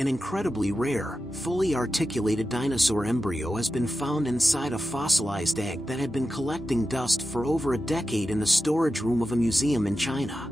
An incredibly rare, fully articulated dinosaur embryo has been found inside a fossilized egg that had been collecting dust for over a decade in the storage room of a museum in China.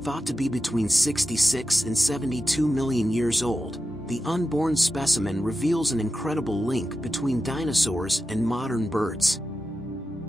Thought to be between 66 and 72 million years old, the unborn specimen reveals an incredible link between dinosaurs and modern birds.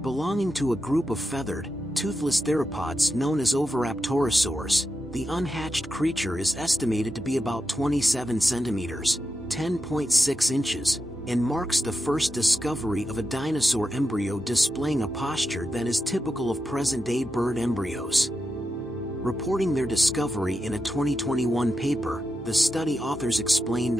Belonging to a group of feathered, toothless theropods known as Oviraptorosaurs, the unhatched creature is estimated to be about 27 centimeters, 10.6 inches, and marks the first discovery of a dinosaur embryo displaying a posture that is typical of present-day bird embryos. Reporting their discovery in a 2021 paper, the study authors explained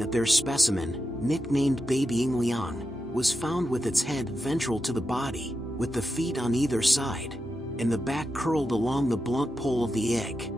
that their specimen, nicknamed Baby Yingliang, was found with its head ventral to the body, with the feet on either side, and the back curled along the blunt pole of the egg.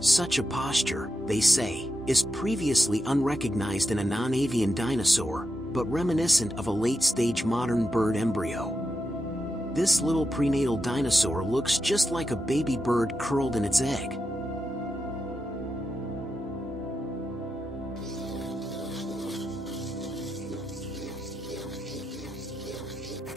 Such a posture, they say, is previously unrecognized in a non-avian dinosaur, but reminiscent of a late-stage modern bird embryo. This little prenatal dinosaur looks just like a baby bird curled in its egg.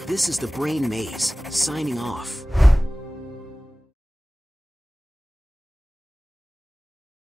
This is the Brain Maze, signing off.